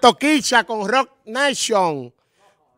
Toquicha con Rock Nation.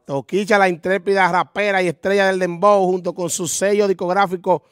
Toquicha, la intrépida rapera y estrella del dembow, junto con su sello discográfico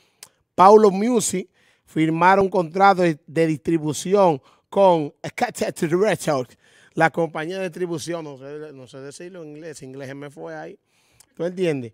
Paulo Music, firmaron un contrato de, distribución con la compañía de distribución, no sé, no sé decirlo en inglés, en inglés me fue ahí, ¿tú entiendes?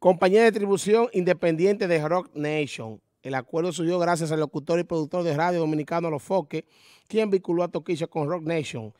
Compañía de distribución independiente de Rock Nation. El acuerdo subió gracias al locutor y productor de radio dominicano Los Foques, quien vinculó a Toquicha con Rock Nation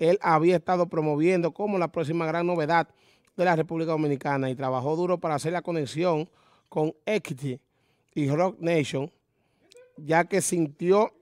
él había estado promoviendo como la próxima gran novedad de la República Dominicana y trabajó duro para hacer la conexión con Equity y Rock Nation, ya que sintió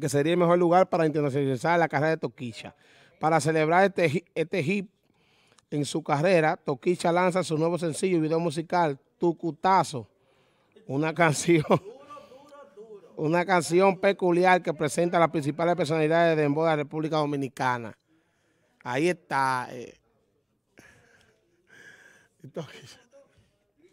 que sería el mejor lugar para internacionalizar la carrera de Toquicha. Para celebrar este, este hit en su carrera, Toquicha lanza su nuevo sencillo y video musical, Tucutazo, una canción una canción peculiar que presenta las principales personalidades de Dembow de la República Dominicana. Ahí está. Eh.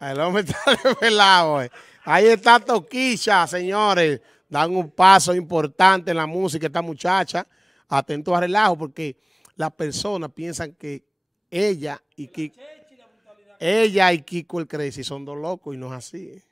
El hombre está. Eh. Ahí está Toquisha, señores. Dan un paso importante en la música esta muchacha. Atento a relajo porque las personas piensan que ella y Kiko, ella y Kiko el Crazy son dos locos y no es así. Eh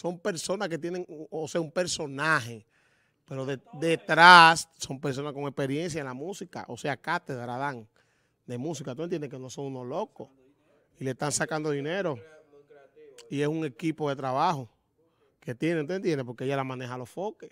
son personas que tienen, o sea, un personaje, pero detrás son personas con experiencia en la música, o sea, cátedra dan de música. ¿Tú entiendes que no son unos locos? Y le están sacando dinero. Y es un equipo de trabajo que tienen, ¿tú entiendes? Porque ella la maneja a los foques.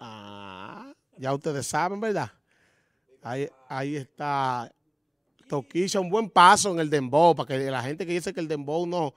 Ah, ya ustedes saben, ¿verdad? Ahí, ahí está Toquilla, un buen paso en el dembow, para que la gente que dice que el dembow no,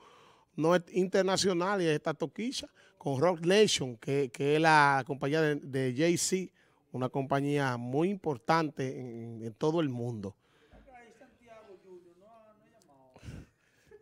no es internacional y está Toquilla, con Rock Nation, que, es la compañía de, Jay-Z, una compañía muy importante en, todo el mundo.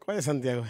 ¿Cuál es Santiago?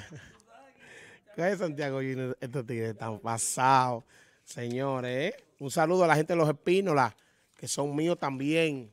¿Cuál es Santiago Junior? Estos tigres están pasados. Señores, un saludo a la gente de Los Espínolas, que son míos también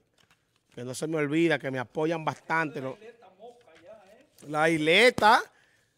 que no se me olvida, que me apoyan bastante. La isleta,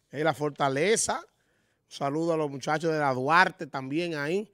es la fortaleza. Un saludo a los muchachos de la Duarte también ahí.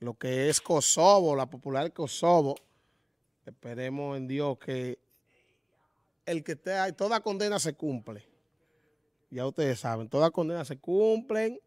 Lo que es Kosovo, la popular Kosovo. Esperemos en Dios que el que esté ahí, toda condena se cumple. Ya ustedes saben, todas condenas se cumplen.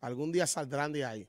Algún día saldrán de ahí.